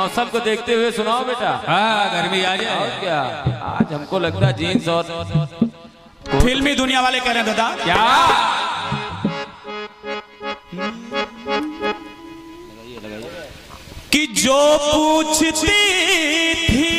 मौसम को देखते हुए सुनाओ बेटा। हाँ गर्मी आ और जाए क्या? आज हमको लगता है जीन्स और फिल्मी दुनिया वाले कह रहे हैं दादा। क्या? कि जो पूछती थी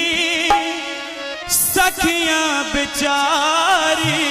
सखियाँ बेचारी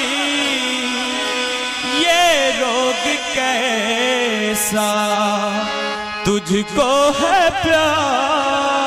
ये रोग कैसा? तुझको है प्यार।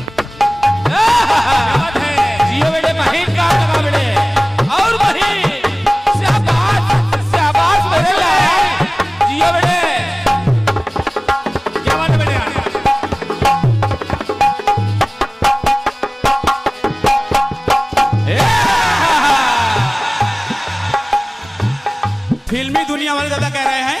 फिल्मी दुनिया वाले दादा कह रहे हैं।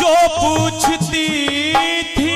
जो पूछती थी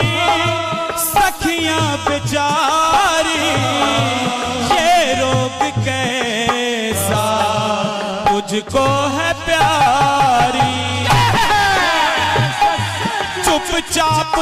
सखियाँ बेचारी ये रोग कैसा? तुझको है प्यारी। चुपचाप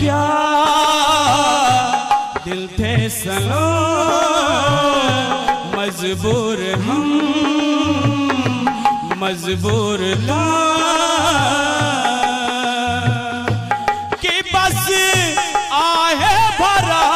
क्या दिल थे सनो मजबूर हम मजबूर था कि बस आहे भरा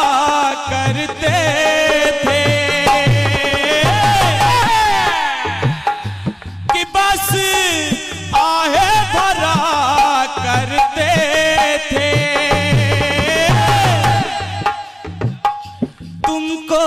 करते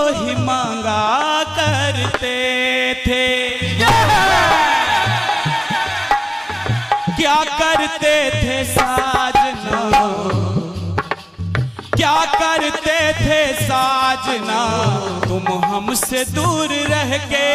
ही मांगा करते थे। क्या करते थे साजना? क्या करते थे साजना? तुम हमसे दूर रह के।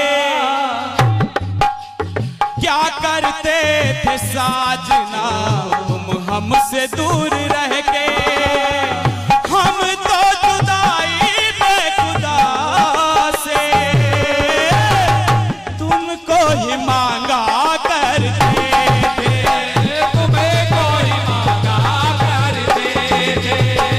क्या करते थे साजना? तुम हमसे दूर रह के।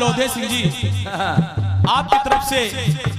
लोधे सिंह जी आपकी तरफ़ से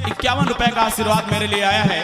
इक्यावन रुपए का आशीर्वाद मेरे लिए आया है।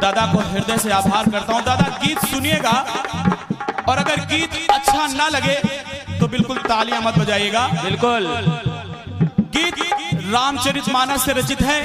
दादा को हृदय से आभार करता हूँ। दादा गीत सुनिएगा और अगर गीत अच्छा ना लगे तो बिल्कुल तालियाँ मत बजाइएगा। बिल्कुल। गीत रामचरित मानस से रचित है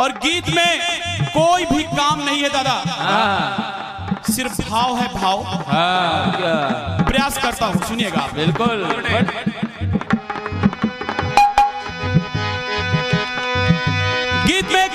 और गीत में कोई भी काम नहीं है दादा। हाँ। सिर्फ़ भाव है भाव। हाँ प्रयास करता हूँ सुनिएगा। बिल्कुल।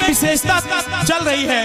विशेषता चल रही है।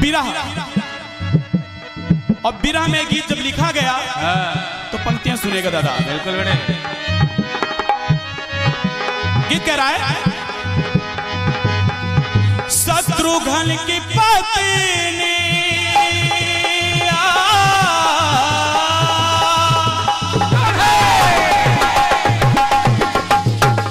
विरह और विरह में गीत जब लिखा गया तो पंक्तियाँ सुनेगा दादा। बिल्कुल बेटे। गीत कह रहा है शत्रुघ्न की पत्नी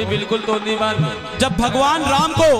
वो भी बिल्कुल तो दीवान जब भगवान राम को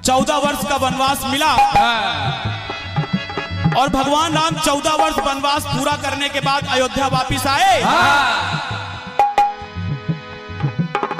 चौदह वर्ष का वनवास मिला और भगवान राम चौदह वर्ष वनवास पूरा करने के बाद अयोध्या वापिस आए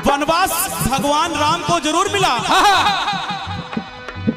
वनवास भगवान राम को ज़रूर मिला।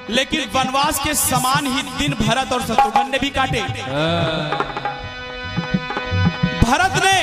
लेकिन वनवास के समान ही दिन भरत और शत्रुघ्न ने भी काटे। भरत ने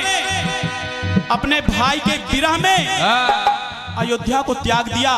अपने भाई के विरह में अयोध्या को त्याग दिया।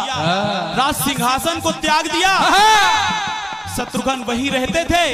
राज सिंहासन को त्याग दिया। शत्रुघ्न वही रहते थे।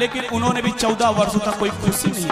लेकिन उन्होंने भी चौदह वर्षों तक कोई खुशी नहीं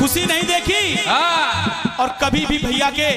खुशी नहीं देखी। और कभी भी भैया के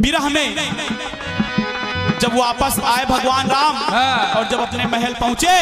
विरह में जब वापस आए भगवान राम और जब अपने महल पहुँचे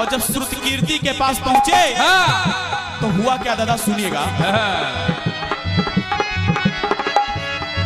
और जब श्रुत कीर्ति के पास पहुँचे तो हुआ क्या दादा? सुनिएगा।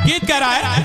गीत कह रहा है।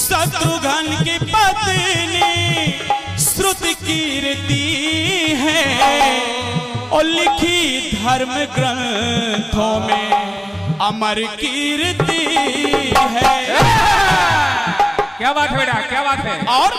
शत्रुघ्न की पत्नी श्रुत कीर्ति है और लिखी धर्म ग्रंथों में अमर कीर्ति है। क्या बात है बेटा? क्या बात है? और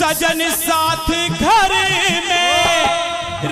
सजन साथ घर में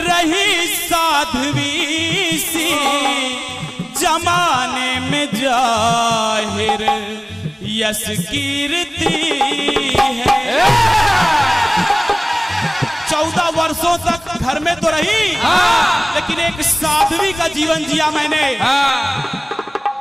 रही साध्वी सी। जमाने में ज़ाहिर यश कीर्ति है। चौदह वर्षों तक घर में तो रही, लेकिन एक साध्वी का जीवन जिया मैंने।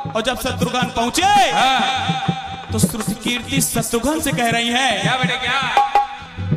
और जब शत्रुघ्न पहुँचे तो श्रुति कीर्ति शत्रुघ्न से कह रही है, क्या बेटे क्या?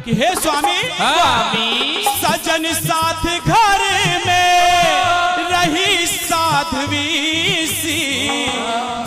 कि हे स्वामी स्वामी सजन साथ घर में रही साधवी सी।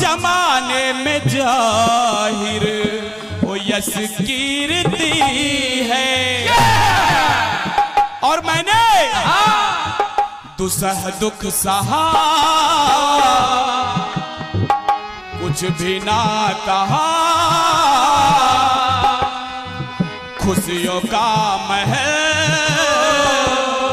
जमाने में ज़ाहिर ओ यश कीर्ति है। और मैंने दुसह दुख सहा। कुछ भी ना कहा। खुशियों का महल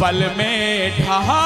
पल में ढहा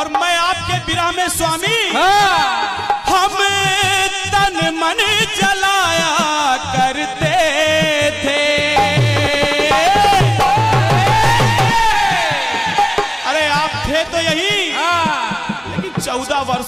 और मैं आपके बिरा में स्वामी हम तन मन जलाया करते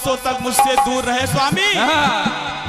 वर्षों तक मुझसे दूर रहे स्वामी।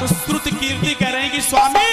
तो श्रुत कीर्ति कह रहे हैं कि स्वामी।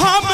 हम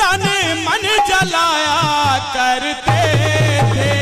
तन मन जलाया करते थे।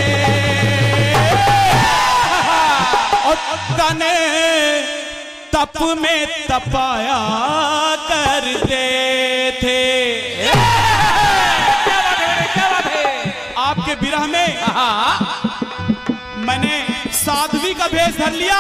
और तन तप में तपाया करते थे। है है? आपके विरह में मैंने साध्वी का भेष धर लिया।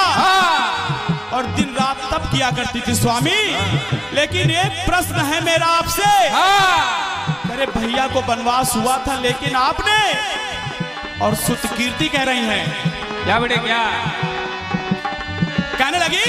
और दिन रात तब किया करती थी स्वामी। लेकिन एक प्रश्न है मेरा आपसे। मेरे भैया को वनवास हुआ था लेकिन आपने और सुत कीर्ति कह रही हैं। क्या बेटे क्या? कहने लगी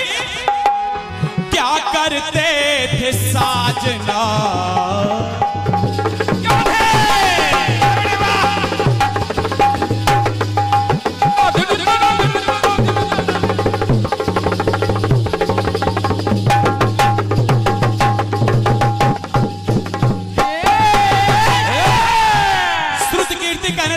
क्या करते थे साजना?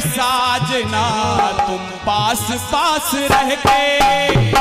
साजना तुम पास पास रह के।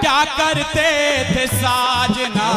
क्या करते थे साजना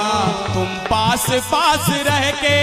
तुम पास पास रह के?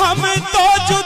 हम तो जुदाई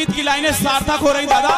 गीत की लाइनें सार्थक हो रही दादा।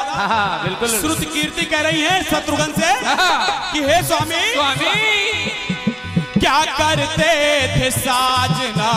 बिल्कुल। श्रुत कीर्ति कह रही हैं शत्रुघ्न से कि हे स्वामी स्वामी। क्या करते थे साजना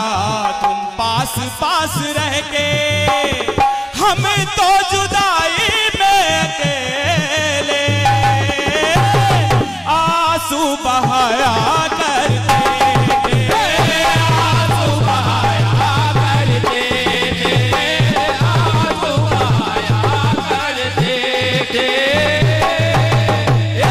तुम पास पास रह के? हम तो जुदाई में अकेले। आँसू बहाया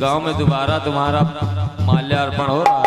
गाँव में दोबारा तुम्हारा माल्यार्पण हो रहा है।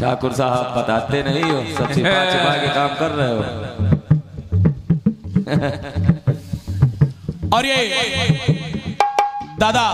ठाकुर साहब बताते नहीं हो सब छिपा छिपा के काम कर रहे हो। और ये दादा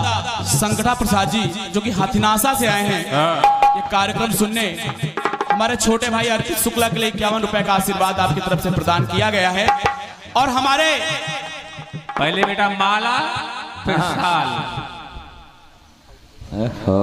संकटा प्रसाद जी जो कि हाथीनासा से आए हैं। ये कार्यक्रम सुनने हमारे छोटे भाई अर्पित शुक्ला के लिए इक्यावन रुपए का आशीर्वाद आपकी तरफ़ से प्रदान किया गया है। और हमारे पहले बेटा माला फिर शाल हो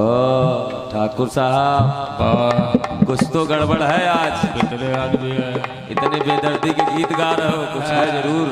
ठाकुर साहब कुछ तो गड़बड़ है आज। कितने आदमी है। इतने बेदर्दी के गीत गा रहे हो कुछ है ज़रूर।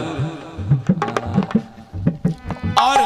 और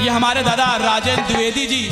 ये हमारे दादा राजेंद्र द्विवेदी जी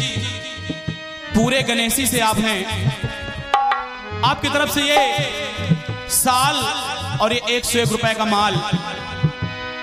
पूरे गणेशी से आप हैं। आपकी तरफ़ से ये साल और ये एक सौ एक रुपए का माल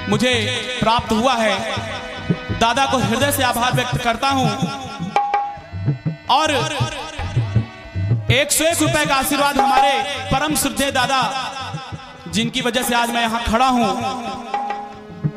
मुझे प्राप्त हुआ है। दादा को हृदय से आभार व्यक्त करता हूँ। और एक सौ एक रुपए का आशीर्वाद हमारे परम श्रद्धे दादा जिनकी वजह से आज मैं यहाँ खड़ा हूँ।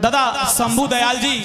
दादा शंभू दयाल जी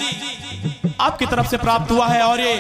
आपकी तरफ़ से प्राप्त हुआ है और ये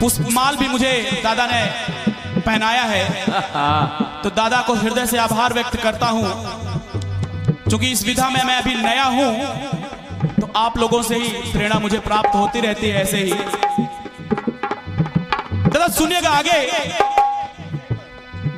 पुष्पमाल भी मुझे दादा ने पहनाया है। तो दादा को हृदय से आभार व्यक्त करता हूँ। क्योंकि इस विधा में मैं अभी नया हूँ तो आप लोगों से ही प्रेरणा मुझे प्राप्त होती रहती है ऐसे ही। दादा सुनिएगा आगे।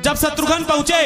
जब शत्रुघ्न पहुँचे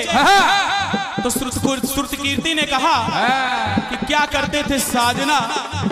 तो श्रुत कीर्ति ने कहा कि क्या करते थे साजना?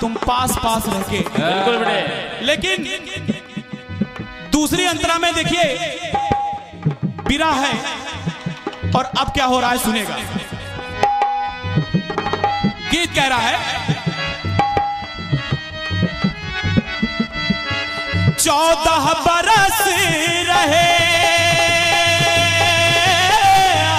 तुम पास पास रह के। बिल्कुल बेटे। लेकिन दूसरी अंतरा में देखिए बिरा है। और अब क्या हो रहा है सुनेगा गीत कह रहा है। चौदह बरस रहे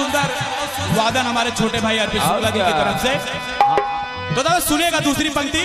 सुंदर। वादन हमारे छोटे भाई अर्पित शुक्ला जी की तरफ़ से। तो दादा सुनिएगा दूसरी पंक्ति।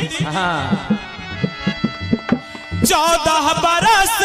चौदह बरस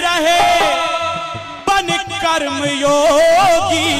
रहे बन कर्म योगी।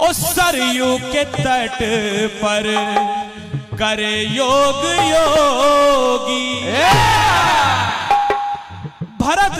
ओ सरयू के तट पर करे योग योगी। भरत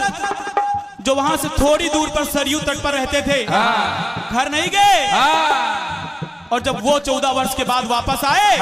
जो वहाँ से थोड़ी दूर पर सरयू तट पर रहते थे। घर नहीं गए। और जब वो चौदह वर्ष के बाद वापस आए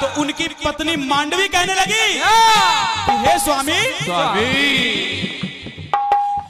तो उनकी पत्नी मांडवी कहने लगी कि हे स्वामी स्वामी।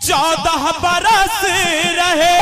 चौदह बरस रहे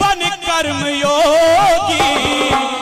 बन कर्म योगी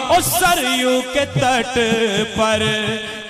ओ सरयू के तट पर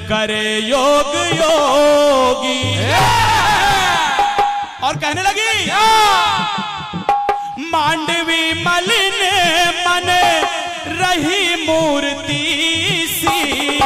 करे योग योगी। और कहने लगी मांडवी मलिन मन रही मूर्ति सी,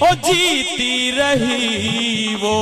ओ जीती रही वो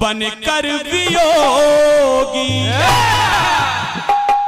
बनकर वियोगी।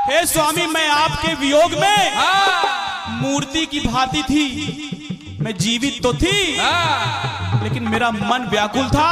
हे स्वामी, मैं आपके वियोग में मूर्ति की भांति थी। मैं जीवित तो थी, लेकिन मेरा मन व्याकुल था।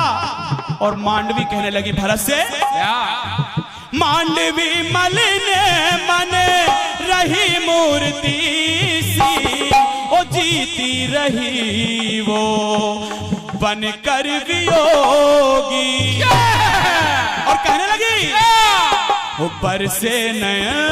और मांडवी कहने लगी भरत से मांडवी मलिन मन रही मूर्ति सी ओ जीती रही वो बनकर वियोगी। और कहने लगी ऊपर से नया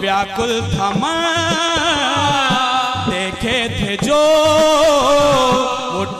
व्याकुल थमा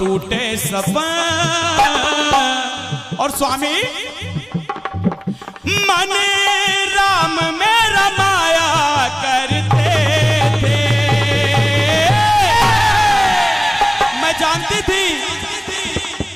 टूटे सपा और स्वामी, मन राम मेरा माया करते थे। मैं जानती थी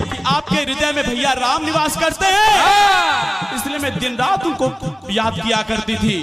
कि आपके हृदय में भैया राम निवास करते हैं। इसलिए मैं दिन रात उनको याद किया करती थी।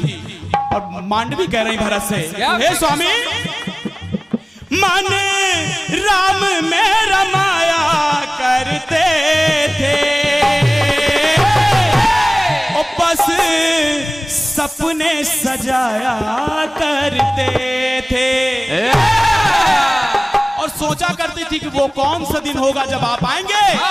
और मांडवी कह रही भरत से, हे स्वामी, माने राम में सजाया करते थे। और सोचा करती थी कि वो कौन सा दिन होगा जब आप आएँगे।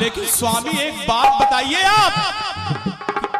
लेकिन स्वामी एक बात बताइए आप।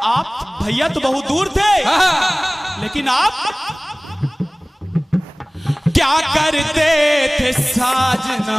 आप भैया तो बहुत दूर थे। लेकिन आप क्या करते थे साजना?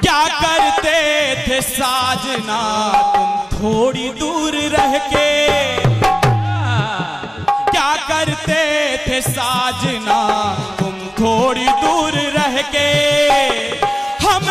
क्या करते थे साजना? तुम थोड़ी दूर रह के करते थे साजना। तुम थोड़ी दूर रह के हम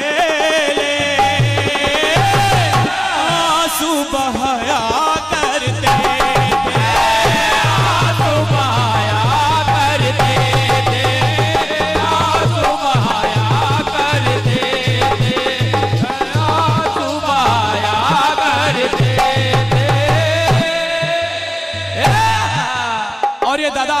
ये दादा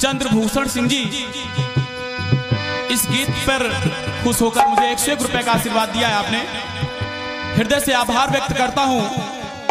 चंद्रभूषण सिंह जी, इस गीत पर खुश होकर मुझे एक सौ एक रुपए का आशीर्वाद दिया है आपने। हृदय से आभार व्यक्त करता हूँ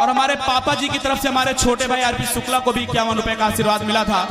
और हमारे पापा जी की तरफ़ से हमारे छोटे भाई आरपी शुक्ला को भी इक्यावन रुपए का आशीर्वाद मिला था।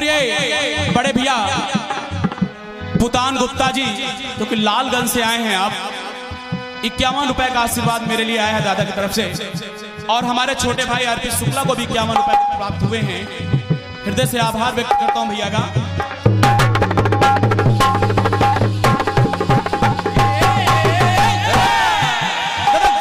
और ये बड़े भैया भूतान गुप्ता जी जो कि लालगंज से आए हैं आप इक्यावन रुपए का आशीर्वाद मेरे लिए आया है दादा की तरफ़ से। और हमारे छोटे भाई आरपी शुक्ला को भी इक्यावन रुपए प्राप्त हुए हैं। हृदय से आभार व्यक्त करता हूँ भैया का।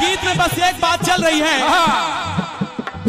गीत में बस एक बात चल रही है।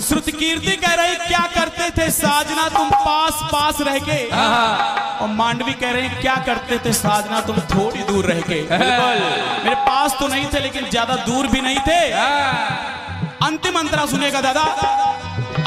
श्रुति कीर्ति कह रही क्या करते थे साजना तुम पास पास रह के और मांडवी कह रहे हैं क्या करते थे साजना तुम थोड़ी दूर रह के मेरे पास तो नहीं थे लेकिन ज़्यादा दूर भी नहीं थे। अंतिम अंतरा सुनेगा दादा।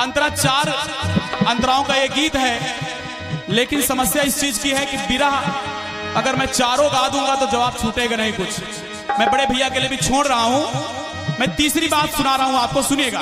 अंतरा चार अंतराओं का ये गीत है। लेकिन समस्या इस चीज़ की है कि विरह अगर मैं चारों गा दूँगा तो जवाब छूटेगा नहीं कुछ। मैं बड़े भैया के लिए भी छोड़ रहा हूँ। मैं तीसरी बात सुना रहा हूँ आपको सुनिएगा।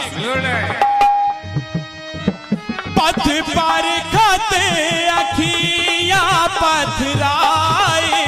पथ पर खाते अखिया पथराए।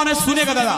कौन है? सुनेगा दादा।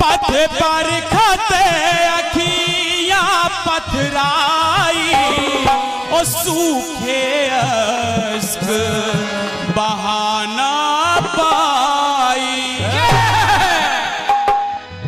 पथ पर खाते अखियाँ पथराई ओ सूखे बहाना पाई।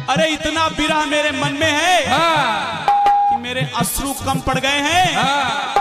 अरे इतना बिरा मेरे मन में है कि मेरे अश्रु कम पड़ गए हैं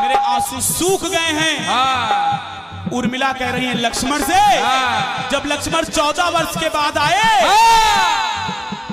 मेरे आँसू सूख गए हैं। उर्मिला कह रही है लक्ष्मण से। जब लक्ष्मण चौदह वर्ष के बाद आए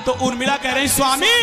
तो उर्मिला कह रही स्वामी।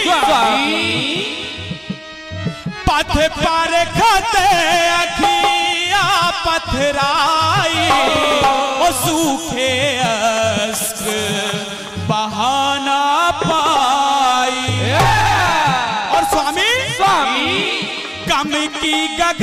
पथ पर खाते अखिया पथराई ओ सूखे अस्क बहाना पाई। और स्वामी स्वामी। कम की गगरिया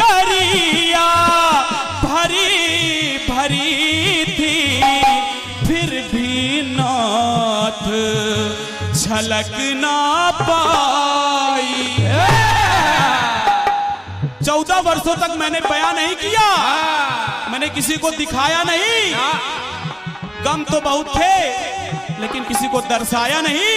झलक ना पाई। चौदह वर्षों तक मैंने बयान नहीं किया। मैंने किसी को दिखाया नहीं। गम तो बहुत थे, लेकिन किसी को दर्शाया नहीं।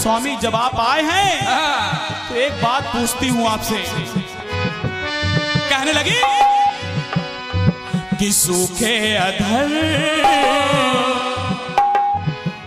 स्वामी जब आप आए हैं तो एक बात पूछती हूँ आपसे। कहने लगी, कि सूखे अधर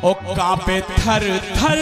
ओ कांपे थर थर।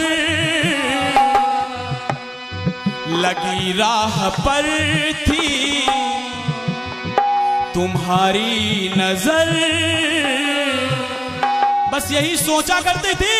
लगी राह पर थी। तुम्हारी नज़र। बस यही सोचा करती थी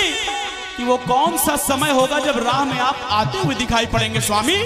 कि वो कौन सा समय होगा जब राह में आप आते हुए दिखाई पड़ेंगे स्वामी।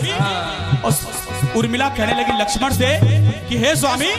और उर्मिला कहने लगी लक्ष्मण से कि हे स्वामी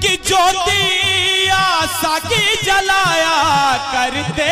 कि ज्योति आशा की जलाया करते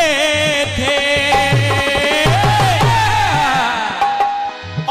थे।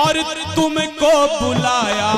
और तुमको बुलाया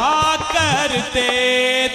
करते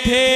थे।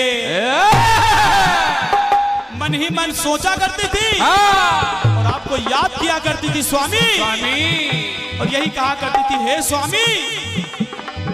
मन ही मन सोचा करती थी। और आपको याद किया करती थी स्वामी। स्वामी। और यही कहा करती थी हे स्वामी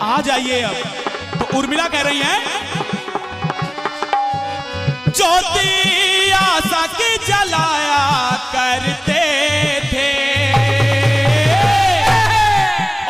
आ जाइए अब। तो उर्मिला कह रही है ज्योति जलाया करते थे।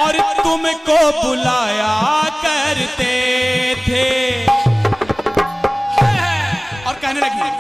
और बुलाया करते थे। और कहने लगी,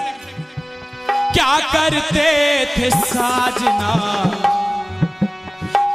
क्या करते थे साजना?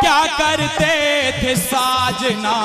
क्या करते थे साजना?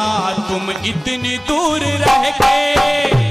तुम इतनी दूर रह क्या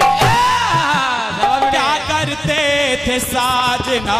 करते थे साजना।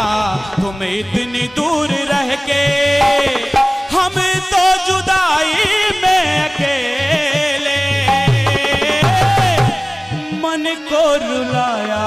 तुम इतनी दूर रह के हम तो जुदाई में अकेले। मन को रुलाया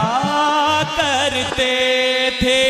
करते थे।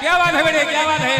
क्या बात है बेटे क्या बात है?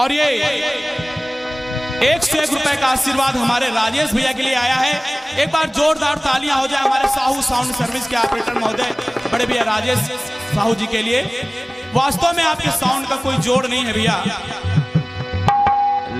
और ये एक से एक रुपए का आशीर्वाद हमारे राजेश भैया के लिए आया है। एक बार जोरदार तालियाँ हो जाए हमारे साहू साउंड सर्विस के ऑपरेटर महोदय बड़े भैया राजेश साहू जी के लिए। वास्तव में आपके साउंड का कोई जोड़ नहीं है भैया।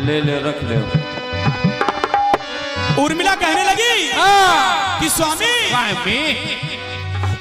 ले ले रख ले। उर्मिला कहने लगी कि स्वामी।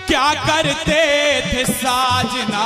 क्या करते थे साजना?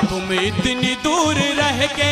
तुम इतनी दूर रह के।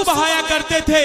आँसू बहाया करते थे।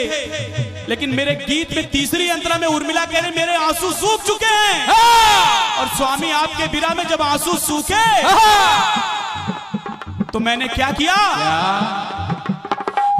लेकिन मेरे गीत में तीसरी अंतरा में उर्मिला कह रहे, मेरे आँसू सूख चुके हैं। और स्वामी आपके बिरा में जब आँसू सूखे तो मैंने क्या किया?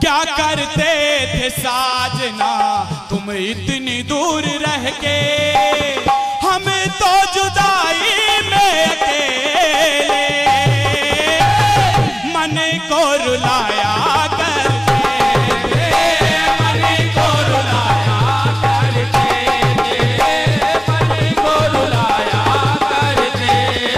क्या करते थे साजना? तुम इतनी दूर रह के, हम तो जुदाई में अकेले। मन को रुलाया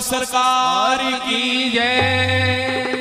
सरकार की जय।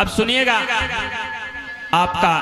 अब सुनिएगा आपका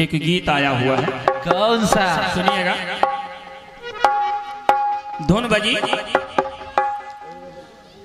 एक गीत आया हुआ है। कौन सा? सुनिएगा। धुन बजी।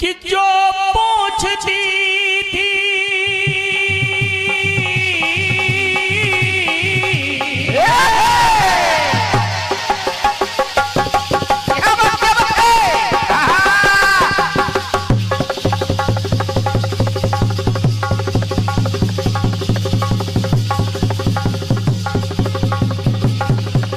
कि जो पूछती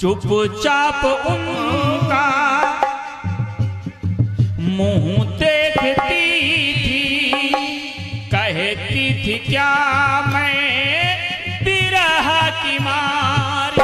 चुपचाप उनका मुँह देखती थी। कहती थी, क्या मैं बिरह की मारी?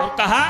और कहा,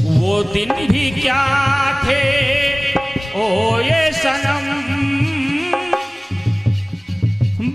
वो दिन भी क्या थे? ये सनम।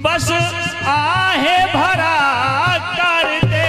बस आहे भरा कर दे।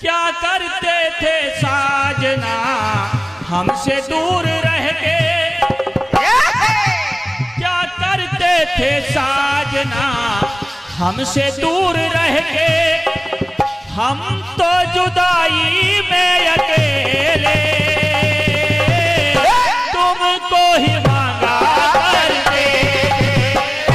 क्या करते थे साजना? हमसे दूर रह के क्या करते थे साजना? हमसे दूर रह के हम तो जुदाई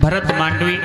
भरत मांडवी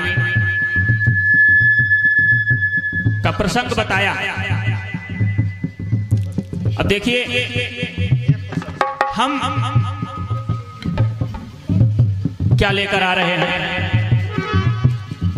का प्रसंग बताया। अब देखिए, हम क्या लेकर आ रहे हैं?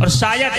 और शायद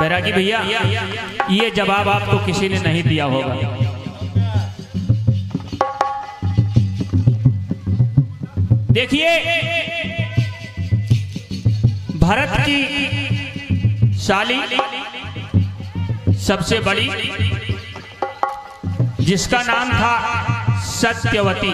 बैरागी भैया, ये जवाब आपको किसी ने नहीं दिया होगा। देखिए भारत की शाली सबसे बड़ी जिसका नाम था सत्यवती।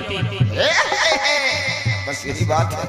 बस यही बात है।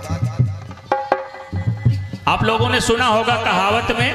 आप लोगों ने सुना होगा कहावत में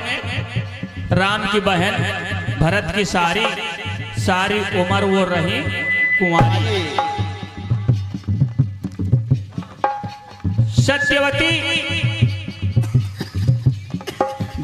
राम की बहन भरत की सारी सारी उम्र वो रही कुंवारी। सत्यवती,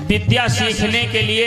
विद्या सीखने के लिए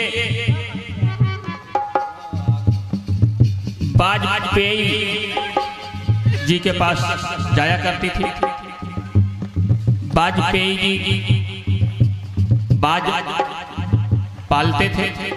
वाजपेयी जी के पास जाया करती थी। वाजपेयी जी बाज पालते थे।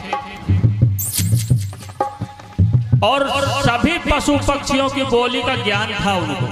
और सभी पशु पक्षियों की बोली का ज्ञान था उनको।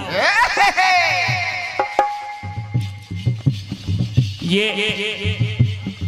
ये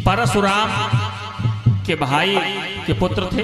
परशुराम के भाई के पुत्र थे।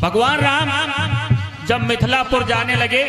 भगवान राम जब मिथिलापुर जाने लगे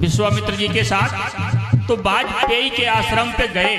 विश्वामित्र जी के साथ तो वाजपेयी के आश्रम पे गए।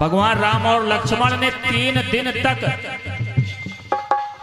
भगवान राम और लक्ष्मण ने तीन दिन तक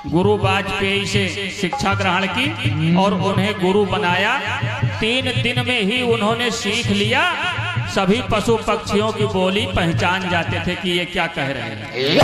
गुरु वाजपेयी से शिक्षा ग्रहण की और उन्हें गुरु बनाया। तीन दिन में ही उन्होंने सीख लिया। सभी पशु पक्षियों की बोली पहचान जाते थे कि ये क्या कह रहे हैं।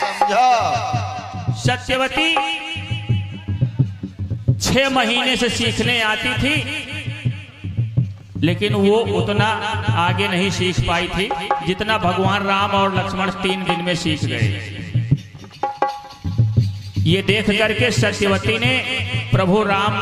समझो। सत्यवती छह महीने से सीखने आती थी लेकिन वो उतना आगे नहीं सीख पाई थी जितना भगवान राम और लक्ष्मण तीन दिन में सीख गए। ये देख करके सत्यवती ने प्रभु राम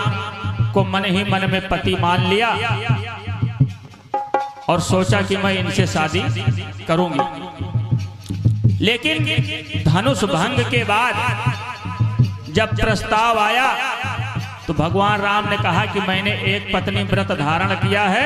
को मन ही मन में पति मान लिया और सोचा कि मैं इनसे शादी करूँगी। लेकिन धनुष भंग के बाद जब प्रस्ताव आया तो भगवान राम ने कहा कि मैंने एक पत्नी व्रत धारण किया है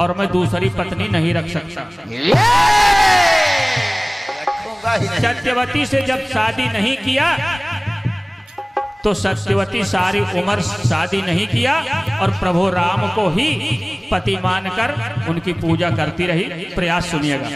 और मैं दूसरी पत्नी नहीं रख सकता। सत्यवती से जब शादी नहीं किया तो सत्यवती सारी उम्र शादी नहीं किया और प्रभु राम को ही पति मानकर उनकी पूजा करती रही। प्रयास सुनिएगा।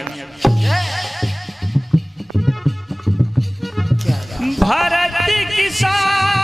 भरत की साली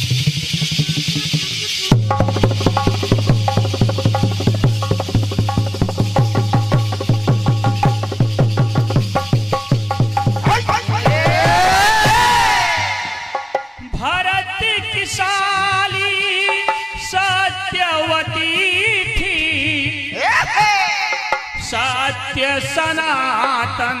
सनातन,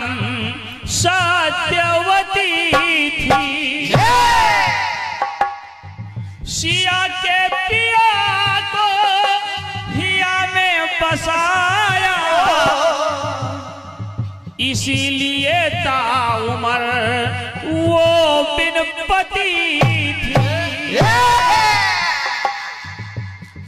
सत्यवती थी। सिया के पिया को हिया में बसाया। इसीलिए ताउमर वो बिनपति थी।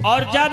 और जब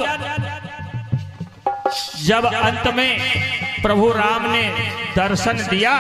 जब अंत में प्रभु राम ने दर्शन दिया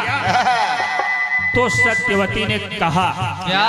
तो सत्यवती ने कहा क्या?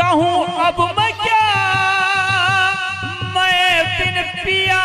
कहूँ अब मैं क्या? मैं बिन पिया।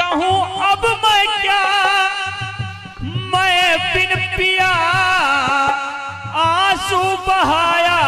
कहूँ अब मैं क्या? मैं बिन पिया। आँसू बहाया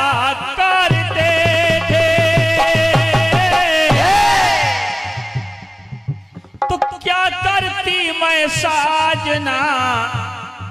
करती मैं साजना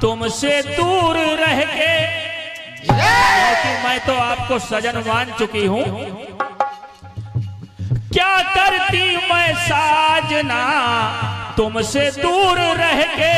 तुमसे दूर रह के। क्योंकि मैं तो आपको सजन मान चुकी हूँ। क्या करती, मैं साजना तुमसे दूर रह के।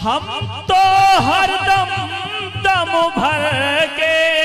हम तो हरदम दम भर के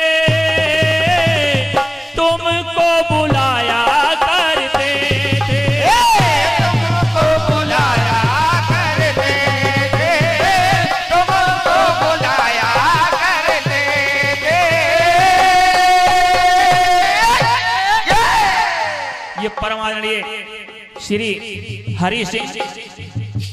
हरि सिंह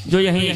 जो यही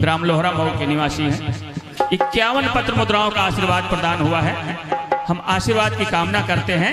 ग्राम लोहरा मऊ के निवासी हैं। इक्यावन पत्र मुद्राओं का आशीर्वाद प्रदान हुआ है। हम आशीर्वाद की कामना करते हैं।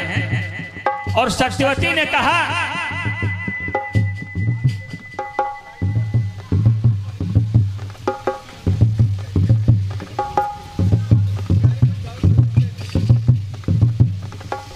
और सत्यवती ने कहा,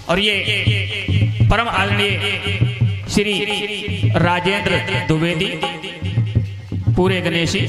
और ये परम आदरणीय श्री राजेंद्र द्विवेदी पूरे गणेशी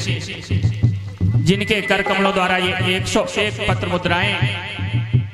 जिनके कर कमलों द्वारा ये 101 पत्र मुद्राएँ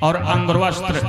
और अंगवस्त्र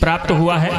प्राप्त हुआ है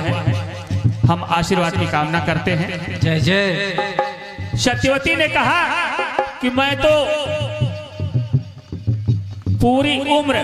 हम आशीर्वाद की कामना करते हैं। जय जय। सत्यवती ने कहा कि मैं तो पूरी उम्र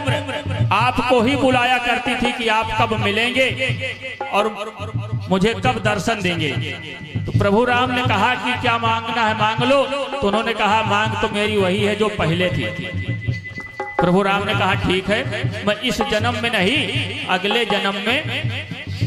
आपको ही बुलाया करती थी कि आप कब मिलेंगे और मुझे कब दर्शन देंगे। तो प्रभु राम ने कहा कि क्या मांगना है, मांग लो। तो उन्होंने कहा, मांग तो मेरी वही है जो पहले थी। प्रभु राम ने कहा, ठीक है, मैं इस जन्म में नहीं, अगले जन्म में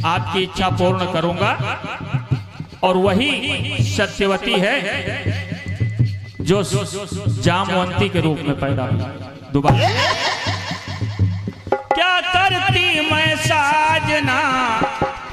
आपकी इच्छा पूर्ण करूँगा। और वही सत्यवती है जो जामवंती के रूप में पैदा हुई। दोबारा। क्या करती मैं साजना?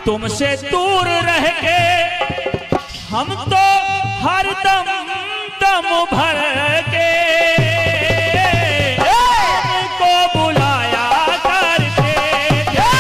तुमसे दूर रह। के हम तो हर दम दम भर के हमको बुलाया करते थे।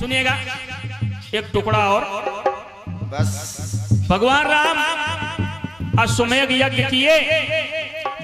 सुनिएगा एक टुकड़ा और भगवान राम, अश्वमेघ यज्ञ किए,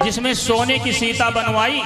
जिसमें सोने की सीता बनवाई,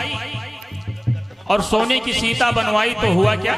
और सोने की सीता बनवाई तो हुआ क्या?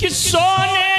कि सोने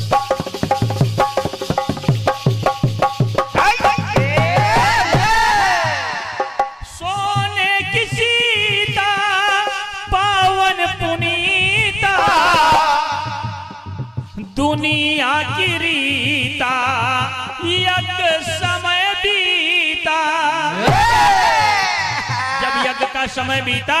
समय बीता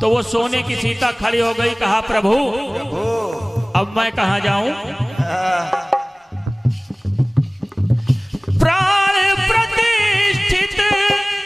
तो वो सोने की सीता खड़ी हो गई, कहा, प्रभु, अब मैं कहा जाऊँ? प्राण प्रतिष्ठित,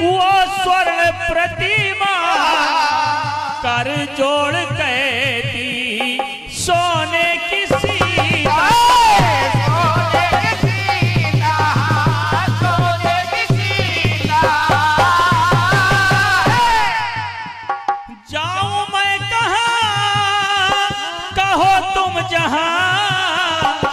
वो स्वर्ण प्रतिमा, कर जोड़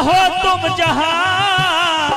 कहो तुम जहाँ,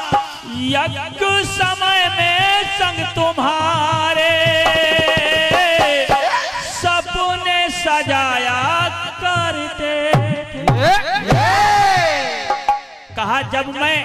यज्ञ समय में संग तुम्हारे। सपने सजाया करते कहा, जब मैं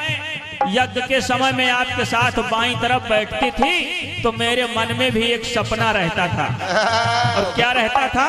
यज्ञ के समय में आपके साथ बाई तरफ़ बैठती थी तो मेरे मन में भी एक सपना रहता था। और क्या रहता था?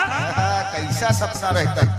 कैसा सपना रहता है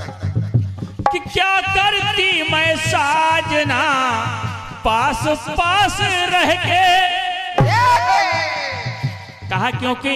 कि क्या करती मैं साजना? पास पास रह के। कहा, क्योंकि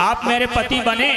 आप मेरे पति बने,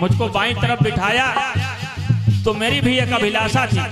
मुझको बाई तरफ़ बिठाया तो मेरी भी एक अभिलाषा थी।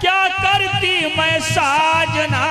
क्या करती मैं साजना?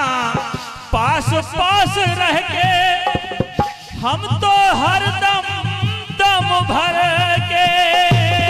पास पास रह के। हम तो हर दम दम भर के।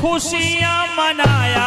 खुशियाँ मनाया